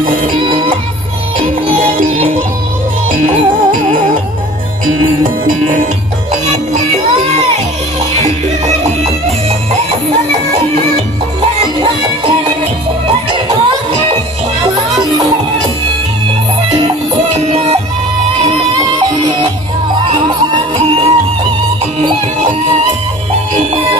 Thank you.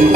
Thank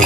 you.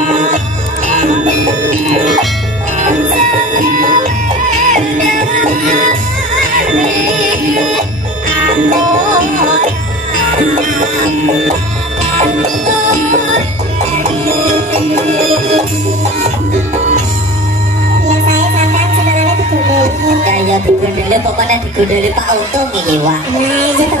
Digondeli pokoknya digondeli Pak Untung iki, Wak. Nah, toh.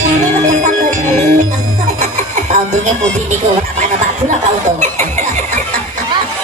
Gondeli. Pak Untungnya putih niku ora apa Pak Gula Pak Untung.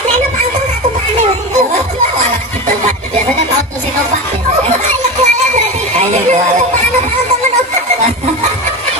Nek Pak Untung tak tumpakane. Biasanya Pak Untung sing numpak. Ayo kuala berarti. Ayo kuala.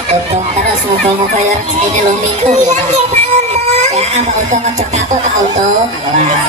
Pak Untung terus muga-muga ya rezekine lumiku Iya, ya. iya Pak Untung. Ya, Pak Untung ojo kapok Pak Untung. Wah.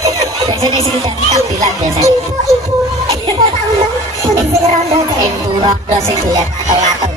Biasanya kita bilang biasanya. Ibu ibu. Ibu Pak Untung putih sing rondo. Ibu rondo sih lihat atau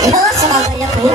Yo semoga ya bu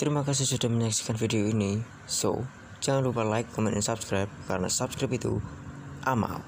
Terima kasih sudah menyaksikan video ini. So, jangan lupa like, comment, dan subscribe karena subscribe itu amal.